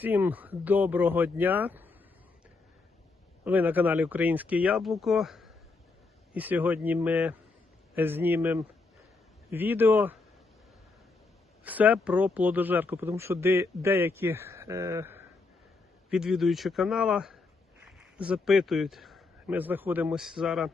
Всім доброго дня. Ви на каналі Українське Яблуко. І сьогодні ми знімемо відео все про плодожерку, тому що де, деякі е, відвідуючі канала запитують. Ми знаходимося зараз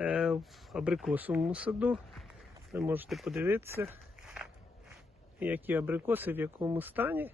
е, в абрикосовому саду. Ви можете подивитися які абрикоси в якому стані.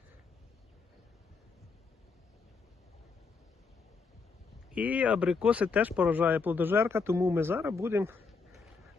І абрикоси теж поражає плодожерка, тому ми зараз будемо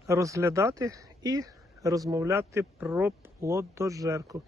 розглядати і розмовляти про плодожерку.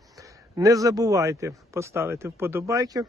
Не забувайте поставити вподобайки,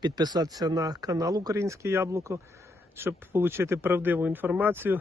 підписатися на канал Українське Яблуко, щоб отримати правдиву інформацію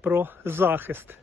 про захист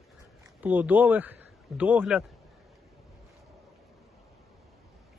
плодових, догляд.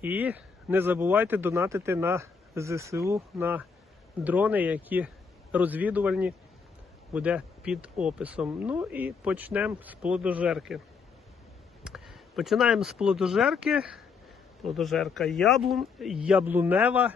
І не забувайте донатити на ЗСУ на дрони, які розвідувальні буде під описом. Ну і почнемо з плодожерки. Починаємо з плодожерки. Плодожерка яблун, яблунева,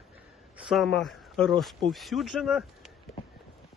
сама розповсюджена.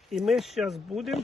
І ми зараз будемо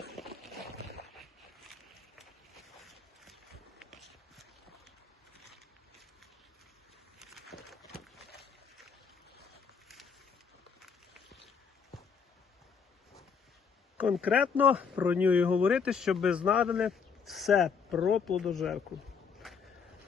конкретно про нього і говорити, щоб ви знали все про плодожерку.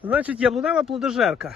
Значить, яблунева плодожерка.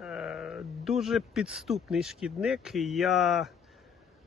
Е, Дуже підступний шкідник. Я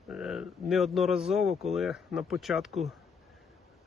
е, неодноразово, коли на початку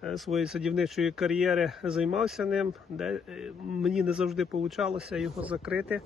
е, своєї садівничої кар'єри займався ним, де мені не завжди вийшло його закрити.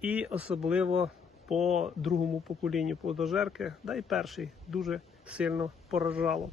І особливо по другому поколінню плодожерки, да й перший дуже сильно поражало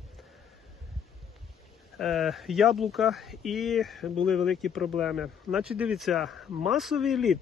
яблука і були великі проблеми. Значить, дивіться, масовий літ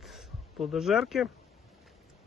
плодожерки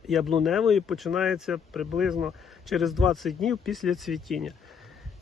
яблуневої починається приблизно через 20 днів після цвітіння.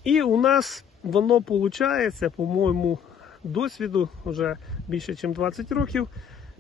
І у нас воно виходить, по-моєму, досвіду вже більше, ніж 20 років,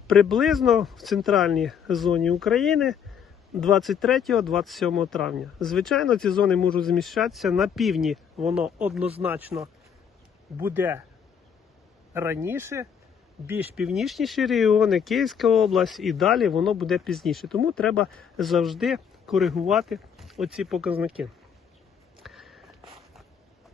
приблизно в центральній зоні України 23-27 травня. Звичайно, ці зони можуть зміщатися на півдні, воно однозначно буде раніше, більш північніші регіони, Київська область і далі воно буде пізніше. Тому треба завжди коригувати оці показники.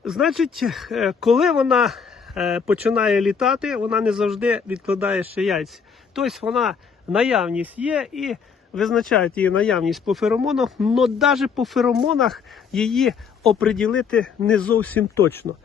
Значить, е, коли вона е, починає літати, вона не завжди відкладає ще яйця. Тобто вона наявність є і визначають її наявність по феромонах, але навіть по феромонах її оприділити не зовсім точно.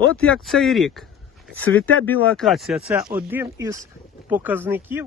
От як цей рік. Цвіте біла акація. Це один із показників,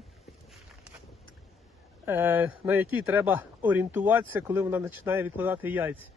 е, на який треба орієнтуватися, коли вона починає відкладати яйця.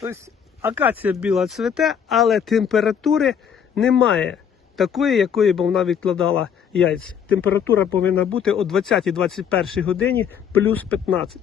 Тобто акація біла цвіте, але температури немає такої, якої б вона відкладала яйця. Температура повинна бути о 20-21 годині плюс 15.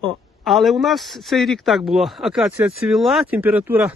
О, але у нас цей рік так було. Акація цвіла, температура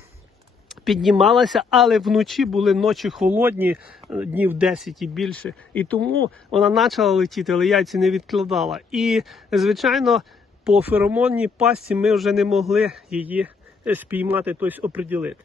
піднімалася, але вночі були ночі холодні, е, днів 10 і більше. І тому вона почала летіти, але яйця не відкладала. І, звичайно, по феромонній пасті ми вже не могли її спіймати, тобто оприділити.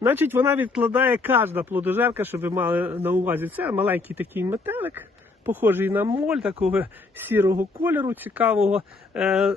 Значить, вона відкладає кожна плодожерка, щоб ви мали на увазі. Це маленький такий метелик, похожий на моль, такого сірого кольору, цікавого. Е,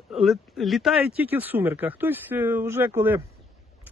літає тільки в сумерках. Тобто, е, вже коли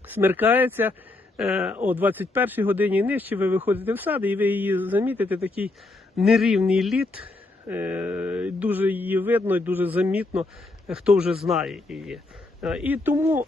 смеркається е, о 21 годині нижче, ви виходите в сад і ви її замітите, такий нерівний лід. Е, дуже її видно і дуже замітно, хто вже знає її. Е, і тому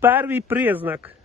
перший признак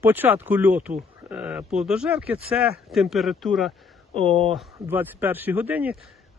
початку льоту плодожерки це температура о 21 годині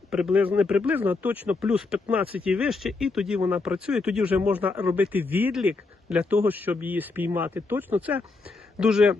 приблизно не приблизно, а точно плюс 15 і вище, і тоді вона працює. Тоді вже можна робити відлік для того, щоб її спіймати. Точно це дуже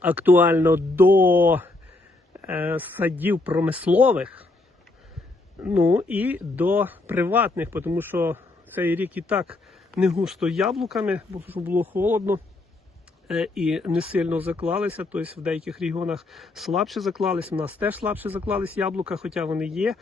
актуально до е, садів промислових. Ну і до приватних, тому що цей рік і так не густо яблуками, бо було холодно. Е, і не сильно заклалися, тобто в деяких регіонах слабше заклались, у нас теж слабше заклались яблука, хоча вони є.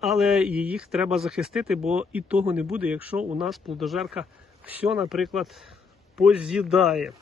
але їх треба захистити, бо і того не буде, якщо у нас плодожерка все, наприклад, поз'їдає.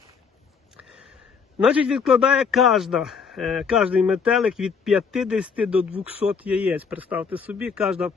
Значить, відкладає кожна, е, кожний метелик від 50 до 200 яєць. Представте собі, кожна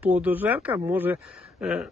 плодожерка може е,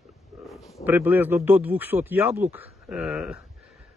приблизно до 200 яблук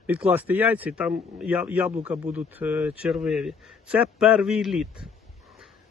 відкласти яйця, і там яблука будуть е, червиві. Це перший літ.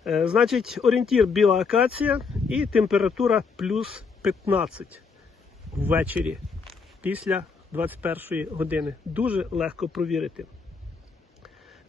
Е, Значить, орієнтір біла акація і температура плюс 15 ввечері після 21 години. Дуже легко провірити.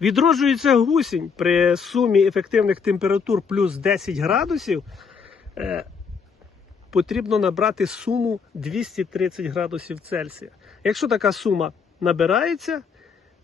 Відроджується гусінь при сумі ефективних температур плюс 10 градусів. Е, потрібно набрати суму 230 градусів Цельсія. Якщо така сума набирається,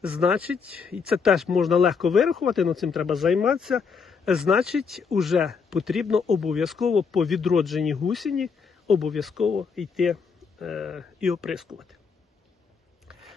значить, і це теж можна легко вирахувати, але цим треба займатися. Значить, уже потрібно обов'язково по відродженні гусіні обов'язково йти е, і оприскувати.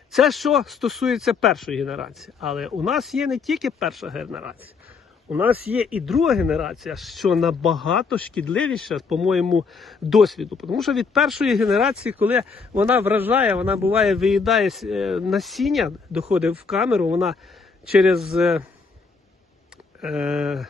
Це що стосується першої генерації. Але у нас є не тільки перша генерація, у нас є і друга генерація, що набагато шкідливіша, по моєму досвіду. Тому що від першої генерації, коли вона вражає, вона буває, виїдає е, насіння, доходить в камеру, вона через е, е,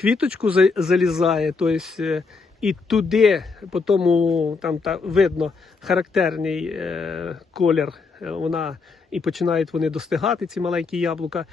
квіточку залізає, тобто, е, і туди, по тому там та, видно характерний е, колір, е, вона і починають вони достигати, ці маленькі яблука.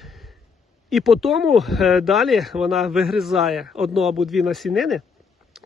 І по тому е, далі вона вигризає одну або дві насінини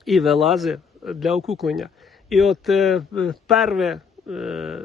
і вилазить для окуклення. І от е, перше е,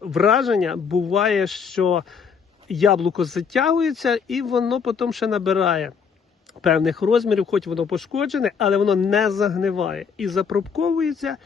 враження буває, що яблуко затягується і воно потім ще набирає певних розмірів, хоч воно пошкоджене, але воно не загниває і запробковується.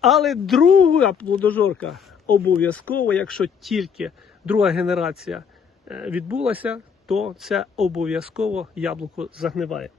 Але друга плодожорка обов'язково, якщо тільки друга генерація е, відбулася, то це обов'язково яблуко загниває.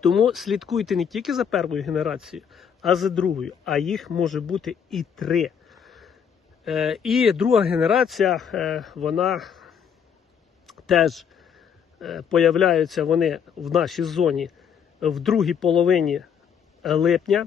Тому слідкуйте не тільки за першою генерацією, а за другою. А їх може бути і три. Е, І друга генерація, е, вона теж е, вони в нашій зоні в другій половині липня,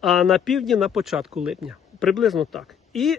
а на півдні на початку липня. Приблизно так. І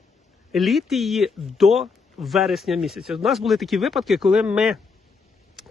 літи її до вересня місяця. У нас були такі випадки, коли ми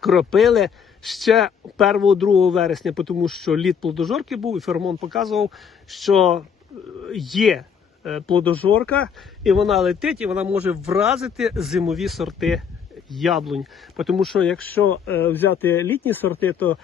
кропили ще 1-2 вересня, тому що літ плодожорки був, і феромон показував, що е, є е, плодожорка, і вона летить, і вона може вразити зимові сорти яблунь. Тому що якщо е, взяти літні сорти, то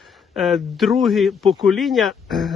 друге покоління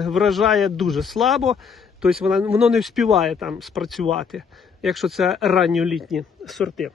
вражає дуже слабо, тобто воно не вспіває там спрацювати, якщо це ранньолітні сорти.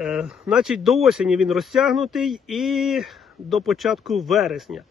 Е, значить, до осені він розтягнутий і до початку вересня.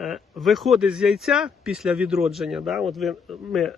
Е, виходить з яйця після відродження. Да, от ви, ми е,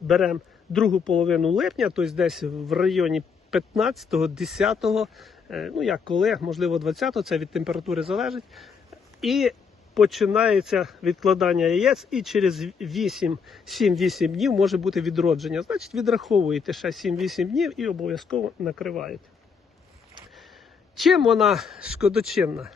беремо другу половину липня, тобто десь в районі 15-го, 10-го, е, ну як коли, можливо, 20-го, це від температури залежить. І починається відкладання яєць, і через 8, 7-8 днів може бути відродження. Значить, відраховуєте ще 7-8 днів і обов'язково накриваєте. Чим вона шкодочинна?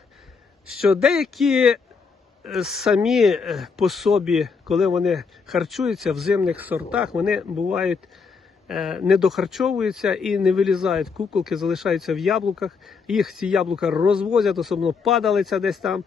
Що деякі е, самі е, по собі, коли вони харчуються в зимних сортах, вони бувають е, не дохарчовуються і не вилізають куколки, залишаються в яблуках. Їх ці яблука розвозять, особливо падалиця десь там.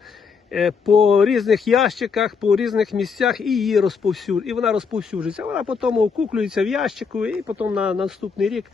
По різних ящиках, по різних місцях і її розповсюджують. І вона розповсюджується. Вона потім окуклюється в ящику, і потім на наступний рік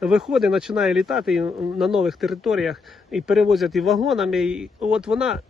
виходить, починає літати на нових територіях і перевозять і вагонами. І от вона,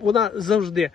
вона завжди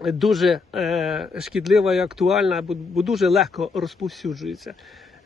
дуже е, шкідлива і актуальна, бо, бо дуже легко розповсюджується.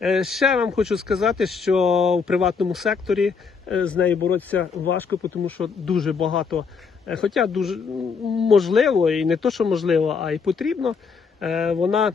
Е, ще вам хочу сказати, що в приватному секторі е, з нею боротися важко, тому що дуже багато, е, хоча дуже можливо, і не то, що можливо, а й потрібно. е, Вона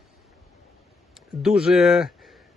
дуже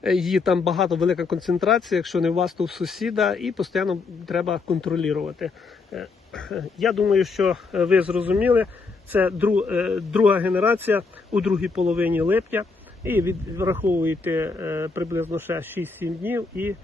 її там багато велика концентрація, якщо не у вас, то в сусіда, і постійно треба контролювати. Е, Я думаю, що е, ви зрозуміли. Це дру- е, друга генерація у другій половині липня. І відраховуєте е, приблизно ще 6-7 днів і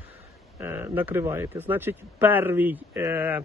е, накриваєте. Значить, первий, е,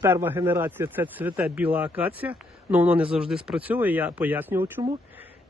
перша генерація це цвіте біла акація, але воно не завжди спрацьовує, я пояснював чому.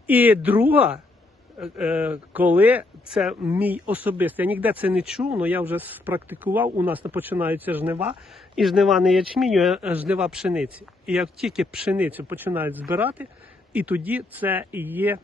І друга, е, коли це мій особистий, я ніде це не чув, але я вже спрактикував. У нас починаються жнива, і жнива не ячміню, а жнива пшениці. І як тільки пшеницю починають збирати, і тоді це є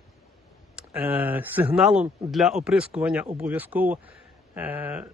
е, сигналом для оприскування обов'язково е,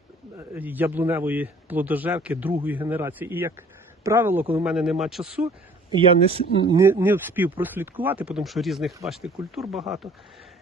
яблуневої плодожерки другої генерації. І як правило, коли в мене нема часу, я не, не, не вспів прослідкувати, тому що різних бачите, культур багато.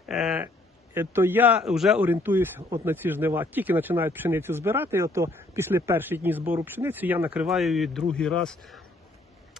Е, е, то я вже орієнтуюсь от на ці жнива. Тільки починають пшеницю збирати, ото після перших днів збору пшениці я накриваю її другий раз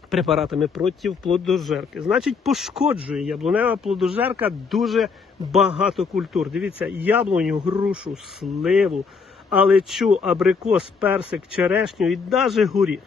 препаратами проти плодожерки. Значить, пошкоджує яблунева плодожерка дуже багато культур. Дивіться, яблуню, грушу, сливу, алечу, абрикос, персик, черешню і навіть горіх.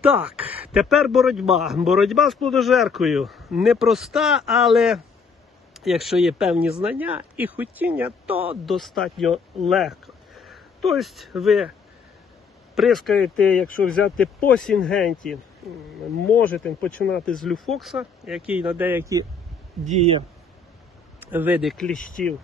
Так, тепер боротьба. Боротьба з плодожеркою непроста, але якщо є певні знання і хотіння, то достатньо легко. Тобто ви прискаєте, якщо взяти по сінгенті, можете починати з люфокса, який на деякі діє види кліщів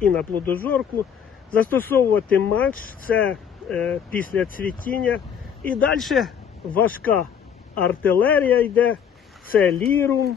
і на плодожорку. Застосовувати макс це е, після цвітіння. І далі важка артилерія йде, це лірум.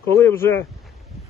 Коли вже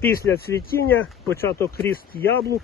після цвітіння початок ріст яблук,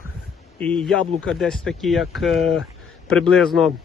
і яблука десь такі, як е, приблизно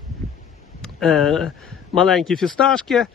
е, маленькі фісташки,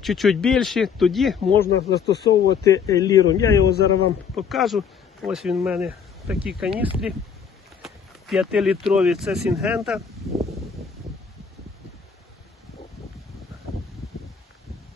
чуть-чуть більші, тоді можна застосовувати лірум. Я його зараз вам покажу. Ось він в мене в такій каністрі. 5-літрові це Сінгента.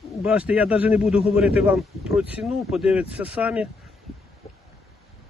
Бачите, я навіть не буду говорити вам про ціну, подивіться самі.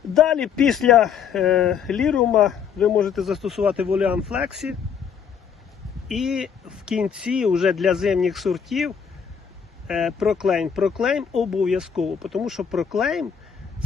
Далі, після е, лірума, ви можете застосувати воліан флексі. І в кінці, вже для зимніх сортів, е, проклейм. Проклейм обов'язково, тому що проклейм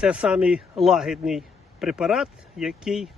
це самий лагідний препарат, який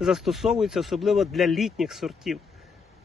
застосовується особливо для літніх сортів.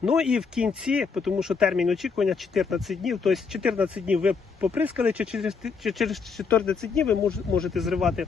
Ну і в кінці, тому що термін очікування 14 днів, тобто 14 днів ви поприскали, чи через, чи через 14 днів ви можете зривати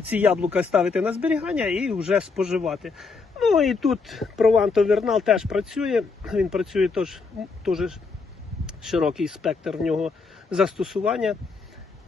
ці яблука, ставити на зберігання і вже споживати. Ну і тут Прованто Вернал теж працює. Він працює теж, теж широкий спектр в нього застосування.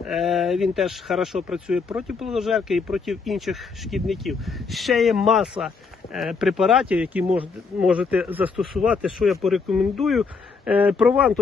Е, Він теж хорошо працює проти плодожерки і проти інших шкідників. Ще є маса е, препаратів, які можете, застосувати, що я порекомендую. Е,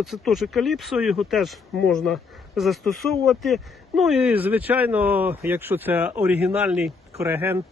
це теж каліпсо, його теж можна застосовувати. Ну і звичайно, якщо це оригінальний кореген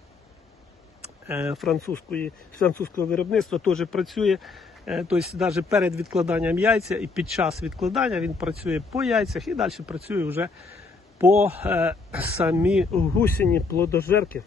е, французької, французького виробництва, теж працює. Е, Тобто навіть перед відкладанням яйця і під час відкладання він працює по яйцях і далі працює вже по е, самій гусіні плодожерки.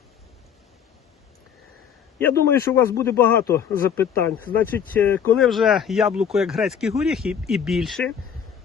Я думаю, що у вас буде багато запитань. Значить, коли вже яблуко як грецький горіх і більше,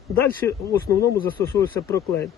далі в основному застосовується проклейм.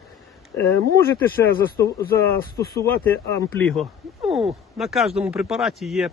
Е, Можете ще застосувати ампліго. Ну, на кожному препараті є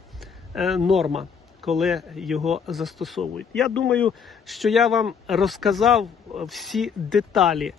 е, норма, коли його застосовують. Я думаю, що я вам розказав всі деталі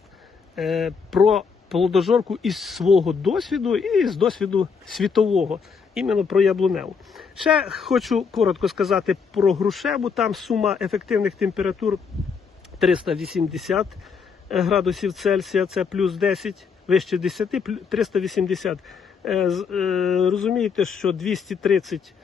е, про плодожорку із свого досвіду і з досвіду світового, іменно про яблуневу. Ще хочу коротко сказати про грушеву. Там сума ефективних температур 380 градусів Цельсія, це плюс 10, вище 10, 380. Е, е, Розумієте, що 230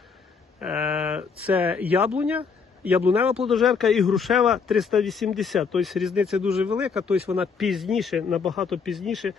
е, це яблуня, яблунева плодожерка і грушева 380. Тобто різниця дуже велика, тобто вона пізніше, набагато пізніше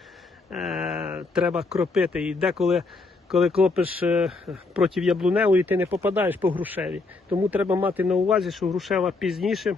е, треба кропити. І деколи, коли кропиш е, проти яблуневої, ти не попадаєш по грушеві. Тому треба мати на увазі, що грушева пізніше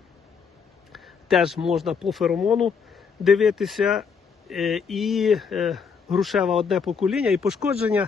теж можна по феромону дивитися. Е, І е, грушева одне покоління, і пошкодження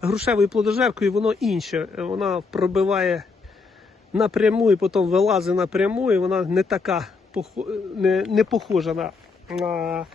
грушевою плодожеркою воно інше. Е, Вона пробиває напряму і потім вилазить напряму, і вона не така не, похожа на,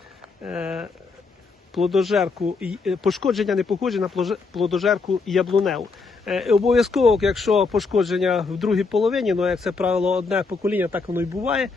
плодожерку. Пошкодження не похоже на плодожерку яблуневу. Е, Обов'язково, якщо пошкодження в другій половині, ну як це правило, одне покоління, так воно і буває,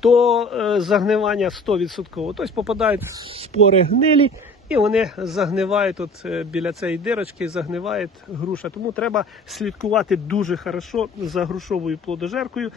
то е, загнивання 100%. Тобто попадають спори гнилі, і вони загнивають от е, біля цієї дирочки, загниває груша. Тому треба слідкувати дуже хорошо за грушовою плодожеркою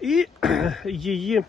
і її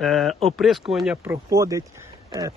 е, оприскування проходить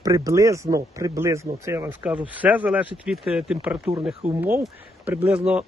приблизно, приблизно, це я вам скажу, все залежить від температурних умов. Приблизно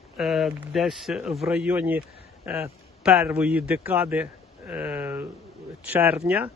десь в районі першої декади червня,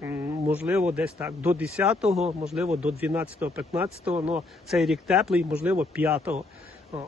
можливо, десь так, до 10-го, можливо, до 12-го, 15-го, ну цей рік теплий, можливо, 5-го.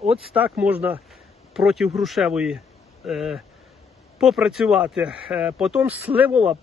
Ось так можна проти грушевої е, попрацювати. Е, Потім сливова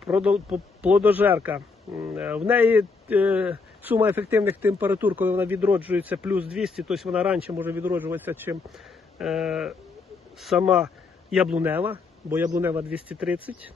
плодожерка. Е, В неї е, сума ефективних температур, коли вона відроджується плюс 200, тобто вона раніше може відроджуватися, чим е, сама яблунева, бо яблунева 230, е,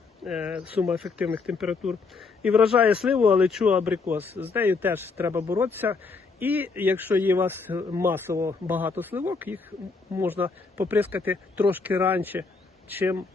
сума ефективних температур. І вражає сливу, алечу, абрикос. З нею теж треба боротися. І якщо є у вас масово багато сливок, їх можна поприскати трошки раніше, чим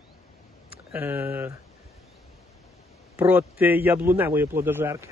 е, проти яблуневої плодожерки.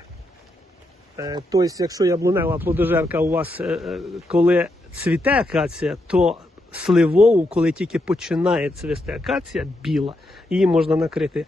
Е, Тобто, якщо яблунева плодожерка у вас, е, е, коли цвіте акація, то сливову, коли тільки починає цвісти акація, біла, її можна накрити.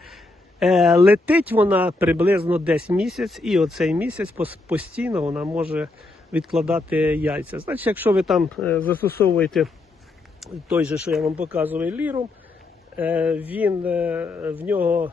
Е, Летить вона приблизно десь місяць, і оцей місяць постійно вона може відкладати яйця. Значить, якщо ви там е, застосовуєте той же, що я вам показував, лірум, е, він в нього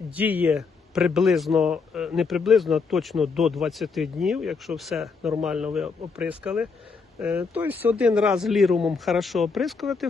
діє приблизно, не приблизно, а точно до 20 днів, якщо все нормально ви оприскали. Е, Тобто один раз лірумом хорошо оприскувати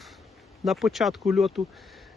на початку льоту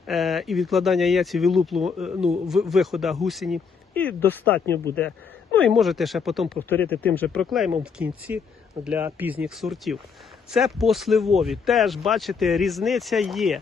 е, і відкладання яйців і луплу, е, ну, виходу гусені, і достатньо буде. Ну і можете ще потім повторити тим же проклеймом в кінці для пізніх сортів. Це по сливові. Теж бачите, різниця є.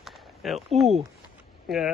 У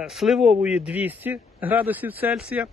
сливової 200 градусів Цельсія,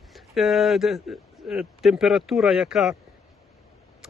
температура, яка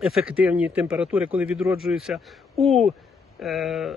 ефективні температури, коли відроджуються, у е,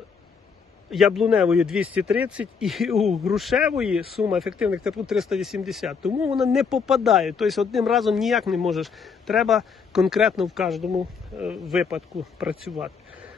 яблуневої 230 і у грушевої сума ефективних температур 380. Тому вона не попадає. Тобто одним разом ніяк не можеш. Треба конкретно в кожному е, випадку працювати.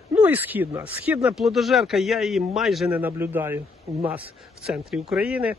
Ну і східна. Східна плодожерка, я її майже не наблюдаю у нас в центрі України.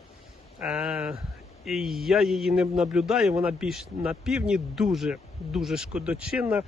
І я її не наблюдаю, вона більш на півдні, дуже, дуже шкодочинна.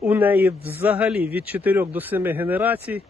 У неї взагалі від 4 до 7 генерацій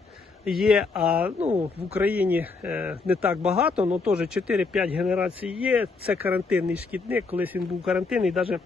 є, а ну, в Україні е, не так багато, але теж 4-5 генерацій є. Це карантинний шкідник. Колись він був карантинний, навіть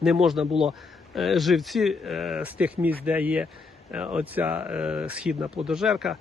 не можна було е, живці е, з тих місць, де є оця східна плодожерка,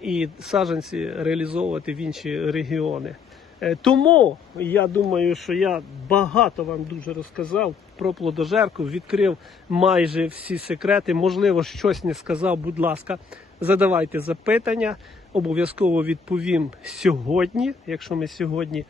і саджанці реалізовувати в інші регіони. Е, Тому я думаю, що я багато вам дуже розказав про плодожерку, відкрив майже всі секрети. Можливо, щось не сказав, будь ласка, задавайте запитання. Обов'язково відповім сьогодні. Якщо ми сьогодні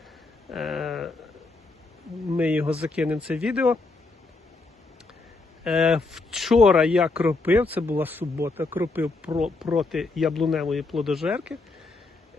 е, ми його закинемо це відео. Е, Вчора я кропив, це була субота, кропив про, проти яблуневої плодожерки.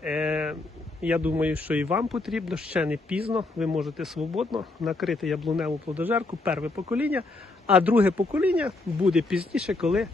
Е, я думаю, що і вам потрібно ще не пізно. Ви можете свободно накрити яблуневу плодожерку, перше покоління, а друге покоління буде пізніше, коли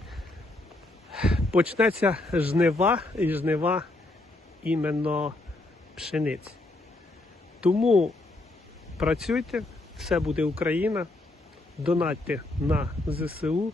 почнеться жнива і жнива іменно пшениці. Тому працюйте, все буде Україна. Донатьте на ЗСУ,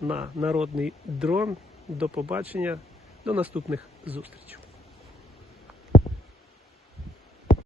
на народний дрон. До побачення, до наступних зустрічей.